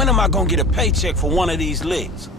When am I gonna get a paycheck for one of these licks?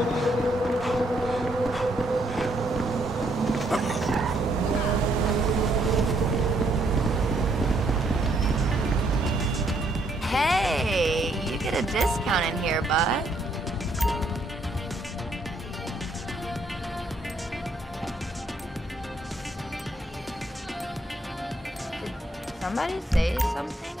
Somebody say something?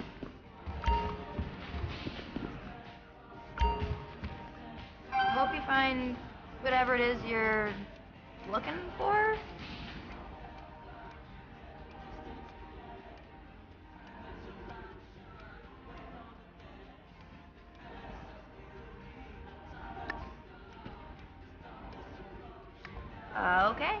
Okay.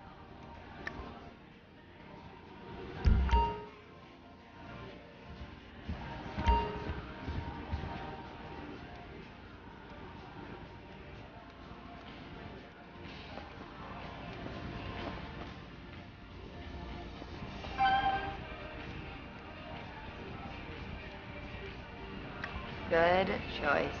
Good choice.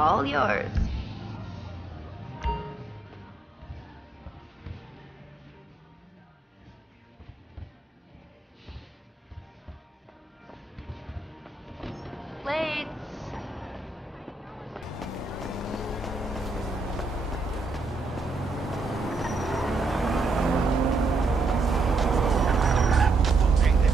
All yours.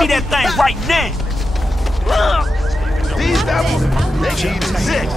Me that thing right now! These devils, they can exist.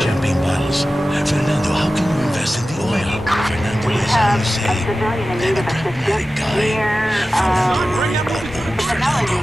Champagne bottles. Fernando, how can you invest in the oil? Fernando is, how say, a pragmatic guy. Fernando, Fernando,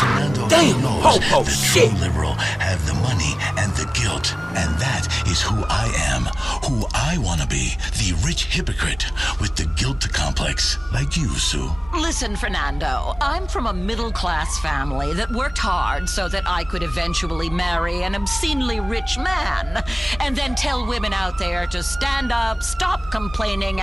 Fernando Damn, knows oh, ho-ho the shit. true liberal have the money and the guilt. And that is who I am, who I want to be, the rich hypocrite with the guilt complex, like you, Sue. Listen, Fernando, I'm from a middle class family that worked hard so that I could eventually marry an obscenely rich man, and then tell women out there to stand up, stop complaining,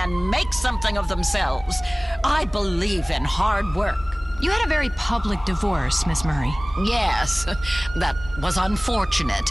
and make something of themselves. I believe in hard work. You had a very public divorce, Miss Murray. Yes, that was unfortunate.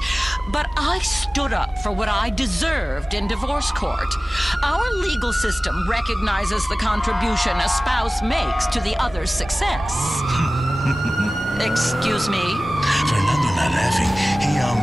But I stood up for what I deserved in divorce court. Our legal system recognizes the contribution a spouse makes to the other's success. Excuse me? Fernando not laughing. He, um,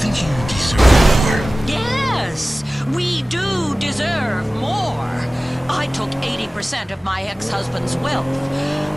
think you deserve more. Yes, we do deserve more. I took 80% of my ex-husband's wealth.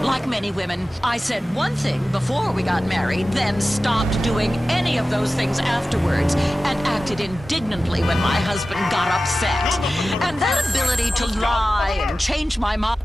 Like many women, I said one thing before we got married, then stopped doing any of those things afterwards, and acted indignantly when my husband got upset. And that ability to lie and change my mind...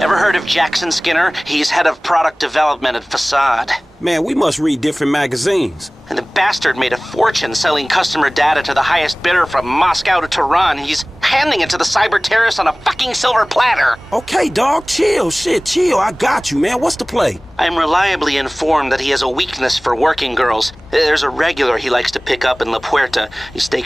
Ever heard of Jackson Skinner? He's head of product development at Facade. Man, we must read different magazines. And the bastard made a fortune selling customer data to the highest bidder from Moscow to Tehran. He's handing it to the cyber terrorists on a fucking silver platter. Okay, dog, chill. Shit, chill. I got you, man. What's the play? I'm reliably informed that he has a weakness for working girls. There's a regular he likes to pick up in La Puerta. You stake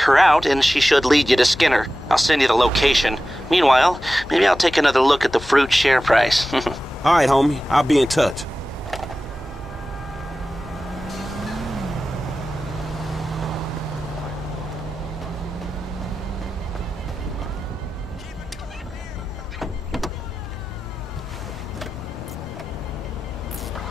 her out, and she should lead you to Skinner. I'll send you the location. Meanwhile, maybe I'll take another look at the fruit share price. All right, homie. I'll be in touch.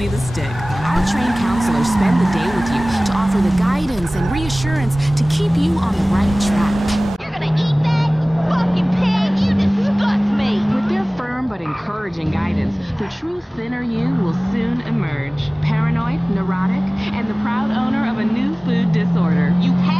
Me the stick. Our trained counselors spend the day with you to offer the guidance and reassurance to keep you on the right track. You're gonna eat that? You fucking pig! You disgust me! With their firm but encouraging guidance, the true thinner you will soon emerge. Paranoid, neurotic, and the proud owner of a new food disorder. You have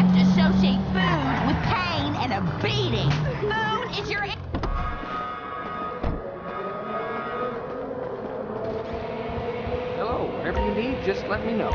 let me know.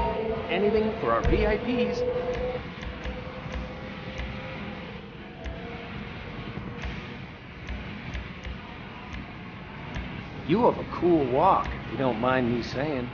Anything for our VIPs. You have a cool walk, if you don't mind me saying.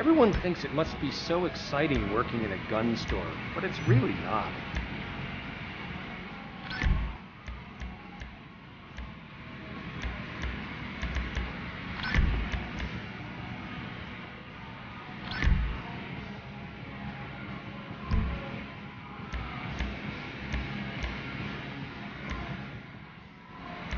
Everyone thinks it must be so exciting working in a gun store, but it's really not.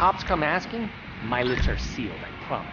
Cops come asking, my lips are sealed, I promise.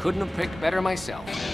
Couldn't have picked better myself.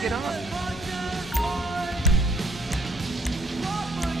get on.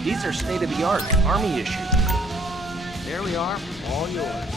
These are state-of-the-art Army issues. There we are, all yours.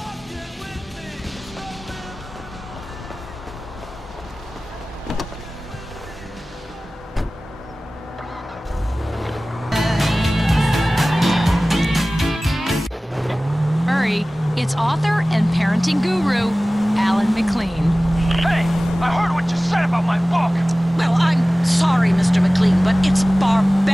It's author and parenting guru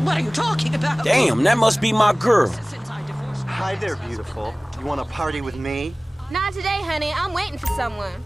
what, what are you talking about? Damn, that must be my girl. Since I divorced my Hi there, beautiful. You want to party with me? Not today, honey. I'm waiting for someone.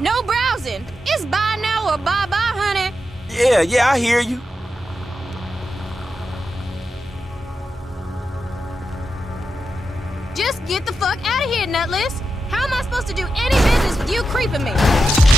No browsing. It's bye now or bye bye, honey. Yeah, yeah, I hear you. Just get the fuck out of here, Nutless. How am I supposed to do any business with you creeping me?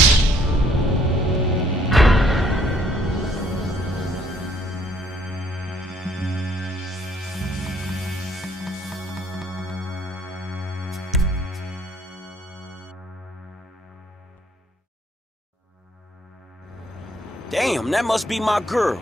Damn, that must be my girl.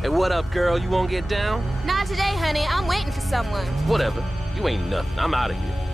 Hey, what up, girl? You won't get down? Not today, honey. I'm waiting for someone. Whatever. You ain't nothing. I'm out of here.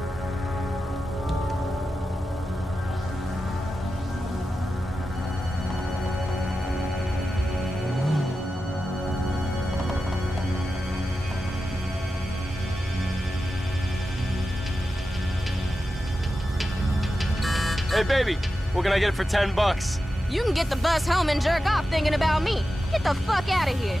I get it for 10 bucks? You can get the bus home and jerk off thinking about me. Get the fuck out of here.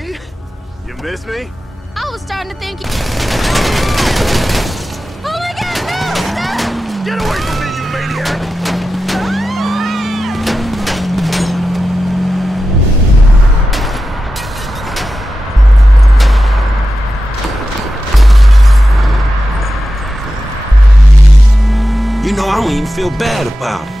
Don't even feel bad about it.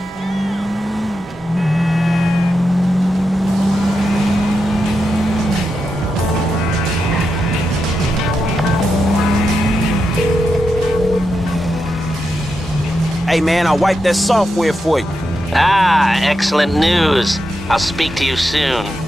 Hey man, I wiped that software for you. Ah, excellent news. I'll speak to you soon.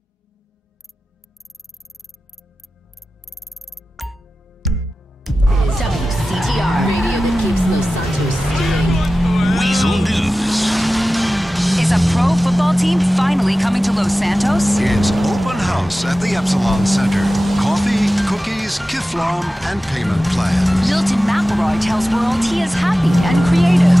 Coming to Los Santos? It's open house at the Epsilon Center. Coffee, cookies, Kifflom, and payment plans. Milton McElroy tells World he is happy and creative.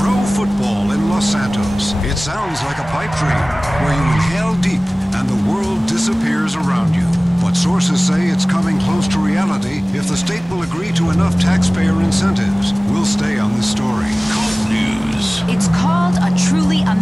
Pro football in Los Santos. It sounds like a pipe dream where you inhale deep and the world disappears around you. But sources say it's coming close to reality if the state will agree to enough taxpayer incentives. We'll stay on this story. Cult News. It's called a truly American religion, obsessed with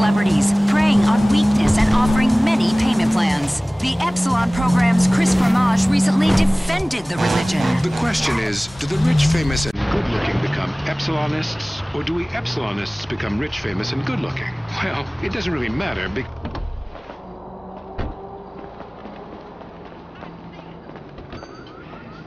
celebrities, preying on weakness and offering many payment plans. The Epsilon program's Chris Formage recently defended the religion. The question is, do the rich, famous, and good-looking become epsilonists, or do we epsilonists become rich, famous, and good-looking? Well, it doesn't really matter because...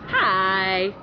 Hi.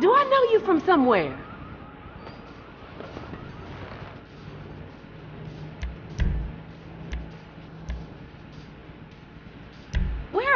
Do I know you from somewhere?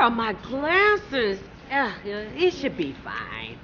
Where are my glasses? It should be fine.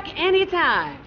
Back anytime.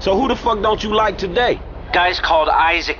So who the fuck don't you like today? Guy's called Isaac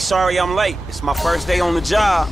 Sorry I'm late. It's my first day on the job.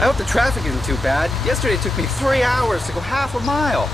I hope the traffic isn't too bad. Yesterday it took me three hours to go half a mile.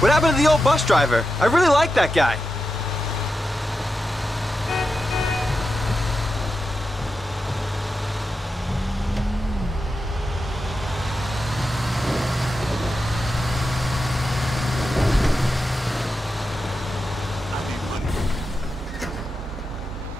What happened to the old bus driver? I really like that guy.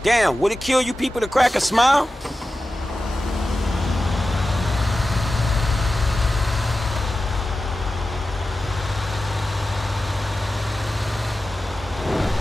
Damn, would it kill you people to crack a smile?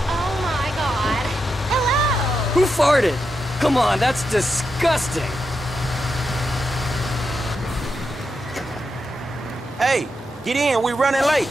Oh my god. Hello! Who farted? Come on, that's disgusting. Hey, get in, we're running late.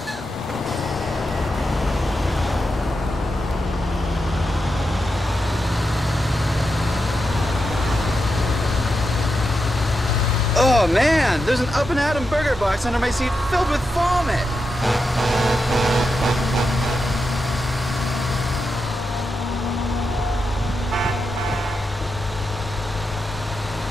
man, there's an Up and Atom burger box under my seat filled with vomit.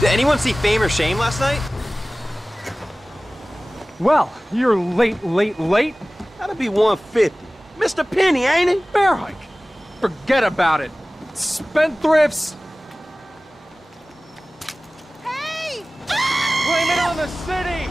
Did anyone see Fame or Shame last night? Well, you're late, late, late. That'll be 150. Mr. Penny, ain't it? Bear hike. Forget about it. Spendthrifts. Hey! Blame it on the city.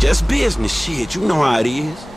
Just business shit. You know how it is.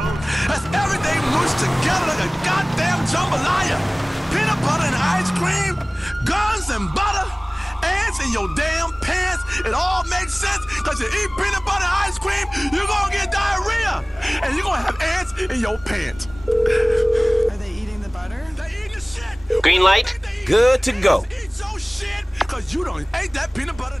Good to go. Eat your shit because you don't ate that peanut butter.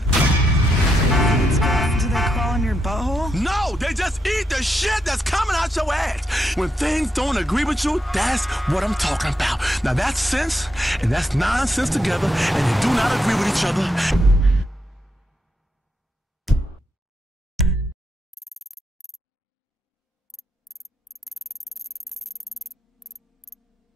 Do they crawl in your butthole? No, they just eat the shit that's coming out your ass. When things don't agree with you, that's what I'm talking about. Now that's sense and that's nonsense together, and they do not agree with each other.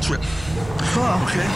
Round trip. Cool. Okay?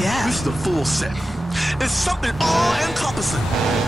Yeah. This is the full set. It's something all-encompassing.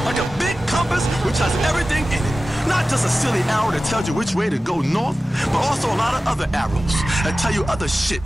Like a big compass which has everything in it. Not just a silly arrow that tells you which way to go north, but also a lot of other arrows that tell you other shit.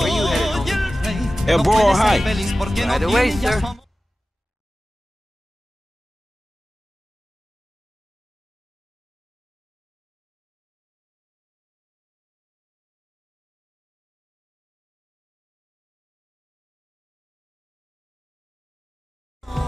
Where you headed? El Burro Heights. Right away, sir.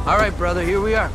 All right, brother, here we are.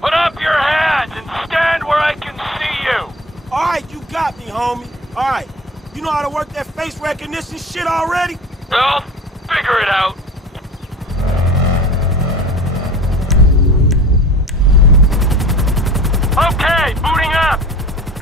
Put up your hands and stand where I can see you. All right, you got me, homie. All right. You know how to work that face recognition shit already? Well, figure it out.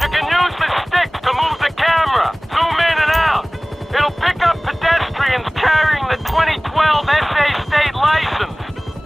You can use the sticks to move the camera. Zoom in and out. It'll pick up pedestrians carrying the 2012 SA state license.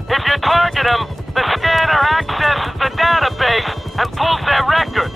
If you target them, the scanner accesses the database and pulls their record.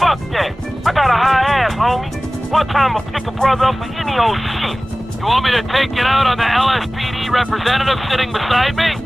Fuck that. I got a high ass, homie. One time I'll pick a brother up for any old shit. You want me to take it out on the LSPD representative sitting beside me?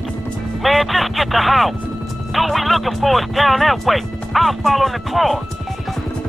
Man, just get the house. Dude we looking for is down that way. I'll follow in the car.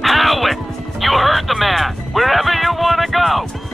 Howard, you heard the man. Wherever you want to go.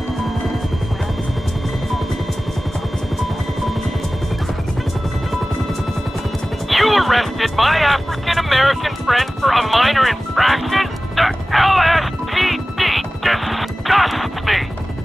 You arrested my African American friend for a minor infraction?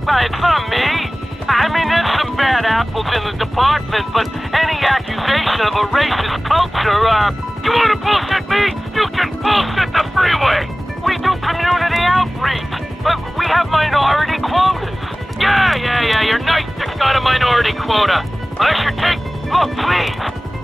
It's not me. I mean, there's some bad apples in the department, but any accusation of a racist culture, uh... You wanna bullshit me? You can bullshit the freeway! We do community outreach, but we have minority quotas. Yeah, yeah, yeah, your nightstick's got a minority quota. I should take... Look, please!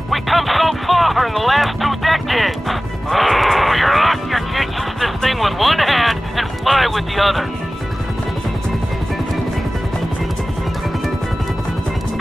We come so far in the last two decades. Oh, you're lucky I can't use this thing with one hand and fly with the other.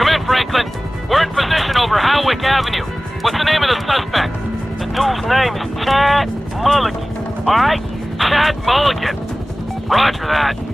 Come in, Franklin. We're in position over Hawick Avenue. What's the name of the suspect? The dude's name is Chad Mulligan. All right? Chad Mulligan. Roger that.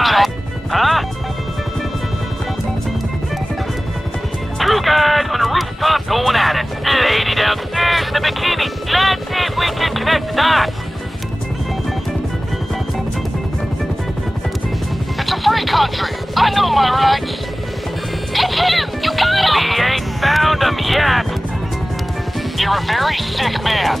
You're a very sick man.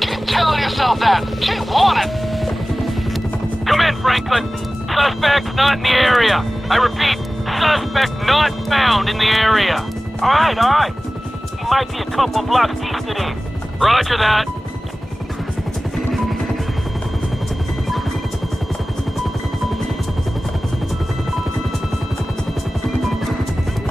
Keep telling yourself that. Keep wanting. Come in, Franklin. Suspect's not in the area. I repeat, suspect not found in the area. All right, all right. He might be a couple blocks east of there. Roger that.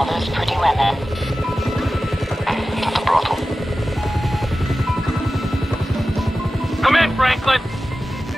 All those pretty women. At the brothel. Come in, Franklin.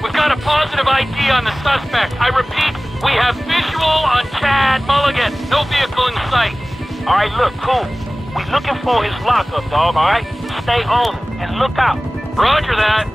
We've got a positive ID on the suspect. I repeat, we have visual on Chad Mulligan. No vehicle in sight. All right, look, cool. We're looking for his lockup, dog, all right? Stay on and look out. Roger that.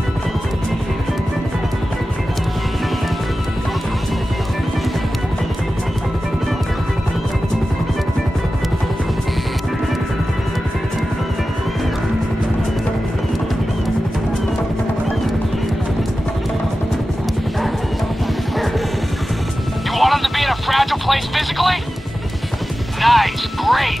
Nice, great.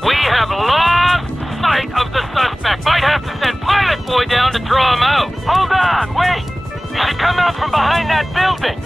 We have lost sight of the suspect. Might have to send Pilot Boy down to draw him out. Hold on, wait. You should come out from behind that building.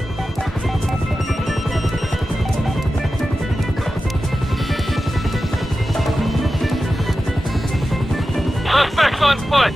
Suspect's on foot.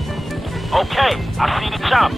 Okay, I see the chop.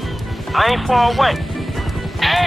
I ain't far away.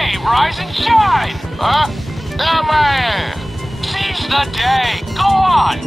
Hey, rise and shine! Huh? Yeah, man! Seize the day! Go on!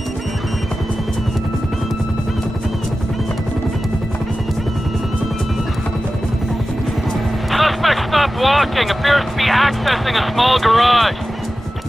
Suspect stopped walking. Appears to be accessing a small garage.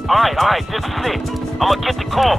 All right, all right, this is it. I'm gonna get the call.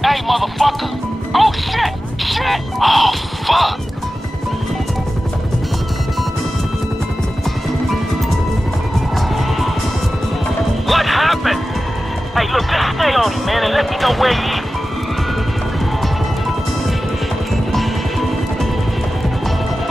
Hey, motherfucker! Oh, shit! Shit! Oh, fuck! What happened? Hey, look, just stay on him, man, and let me know where he is.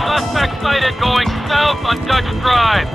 Suspect sighted going south on Dutch Drive.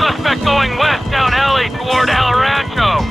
Suspect going west down alley toward El Rancho.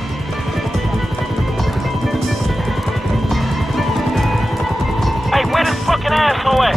Hey, where this fucking asshole at?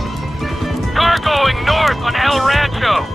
Car going north on El Rancho.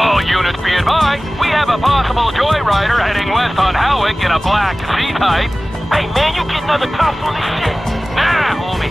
All units be advised, we have a possible joyrider heading west on Hawick in a black Z-Type. Hey, man, you getting other cops on this shit? Nah, homie.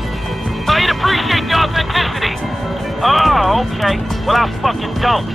I'd appreciate the authenticity. Oh, okay. Well, I fucking don't.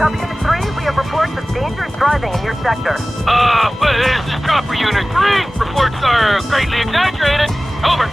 Cub Unit 3, we have reports of dangerous driving in your sector. Uh, well, this is Chopper Unit 3. Reports are greatly exaggerated. Over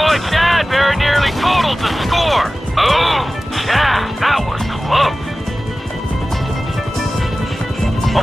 boy Chad very nearly totaled the score. Oh, Chad, that was close.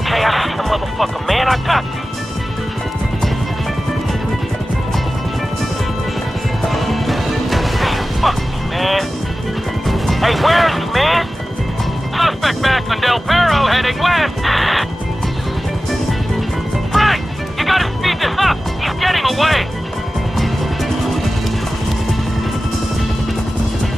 Okay, I see the motherfucker, man. I got you.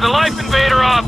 The Life Invader offices.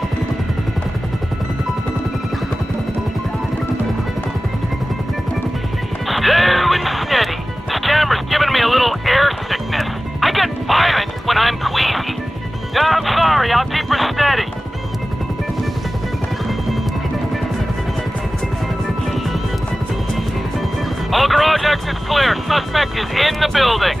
In the building.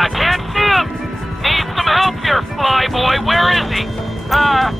I can't see him. Need some help here, flyboy. Where is he? Uh,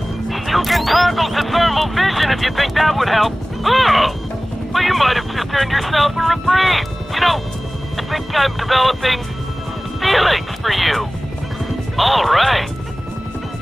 you can toggle to thermal vision if you think that would help. Oh! Well, you might have just earned yourself a reprieve. You know, I think I'm developing feelings for you. All right.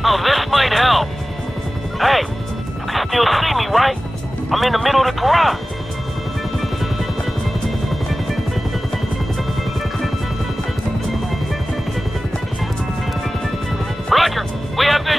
Oh, this might help. Hey, you can still see me, right? I'm in the middle of the garage.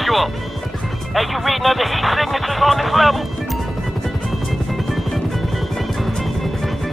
We visual. Hey, you reading other heat signatures on this level?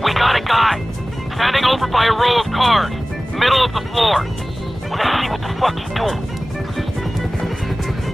We got a guy. Standing over by a row of cars. Middle of the floor. Well, let's see what the fuck he's doing.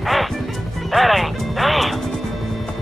Hey, that ain't... Damn.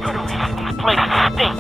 You're the reason these places stink.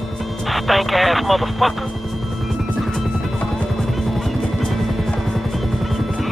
Stank-ass motherfucker.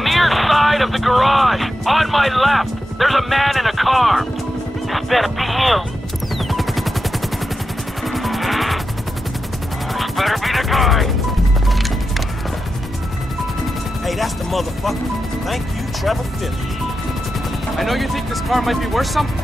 Near side of the garage. On my left. There's a man in a car. This better be him. This better be the guy. Hey, that's the motherfucker. Thank you, Trevor Phillips. I know you think this car might be worth something.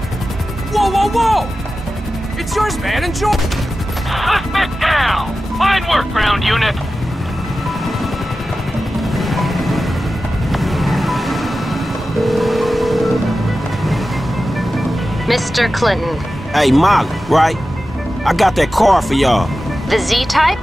Whoa, whoa, whoa! It's yours, man. Enjoy. Suspect down. Fine work, ground unit. Mr. Clinton, Hey, Molly, right? I got that car for y'all. the Z-Type?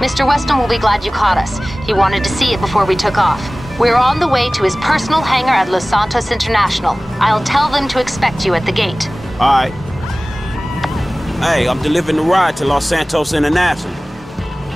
Mr. Weston will be glad you caught us. He wanted to see it before we took off. We're on the way to his personal hangar at Los Santos International. I'll tell them to expect you at the gate. All right. Hey, I'm delivering the ride to Los Santos International.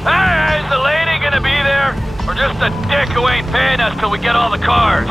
Hey, is the lady gonna be there? Or just a dick who ain't paying us till we get all the cars?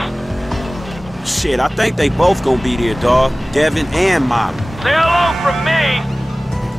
Shit, I think they both gonna be there, dog. Devin and Molly. Say hello from me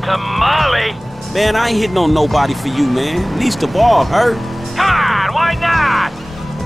to Molly. Man, I ain't hitting on nobody for you, man. Least the ball her. Come on, why not?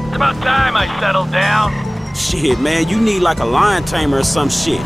It's about time I settled down. Shit, man, you need like a lion tamer or some shit.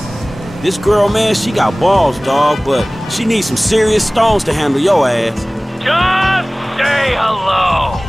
This girl, man, she got balls, dog, but she needs some serious stones to handle your ass. Just say hello.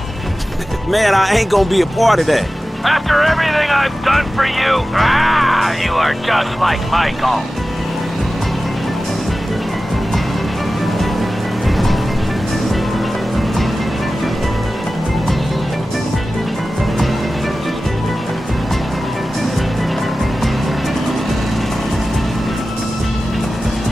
Man, I ain't gonna be a part of that. After everything I've done for you, ah, you are just like Michael.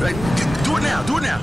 Like, do it now. Do it now.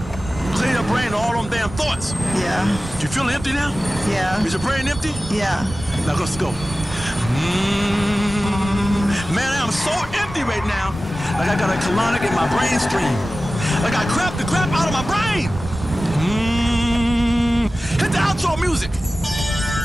Clear your brain of all them damn thoughts. Yeah. You feel empty now? Yeah. Is your brain empty? Yeah. Now let's go. Mm, man, I'm so empty right now. Like I got a colonic in my brain stream. Like I crap the crap out of my brain. Mm, hit the outro music.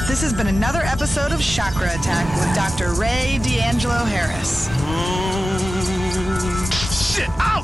This has been another episode of Chakra Attack with Dr. Ray D'Angelo Harris. Mm,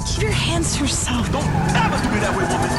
shit, ouch! Your hands to yourself. Don't ever do me that way, woman.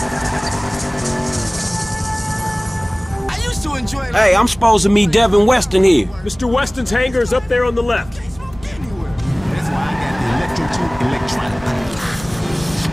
I used to enjoy. Hey, I'm supposed to meet Devin Weston here. Mr. Weston's hangar is up there on the left. That's why I got the Electro 2 electronic.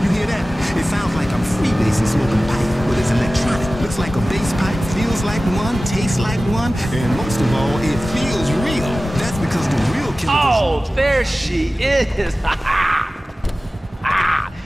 You hear that? It sounds like I'm freebasing smoking pipe, but it's electronic. Looks like a bass pipe, feels like one, tastes like one, and most of all, it feels real. That's because the real chemicals. Oh, there she is.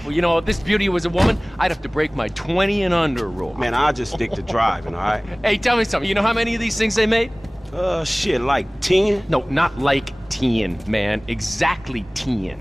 Well, you know, if this beauty was a woman, I'd have to break my 20 and under rule. Man, I'll just stick to driving, all right? Hey, tell me something. You know how many of these things they made? Uh, shit, like 10? No, not like 10, man. Exactly 10.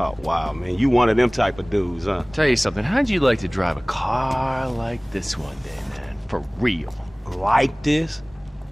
Oh, wow, man. You one of them type of dudes, huh? Tell you something. How'd you like to drive a car like this one day, man? For real. Like this?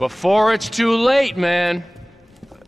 Before it's too late, man.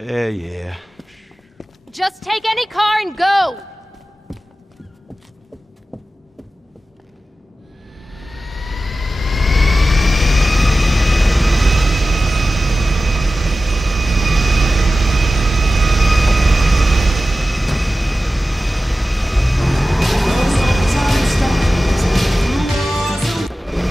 Yeah, yeah. Just take any car and go!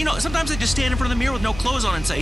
You know, sometimes I just stand in front of the mirror with no clothes on and say,